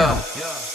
yeah. yeah.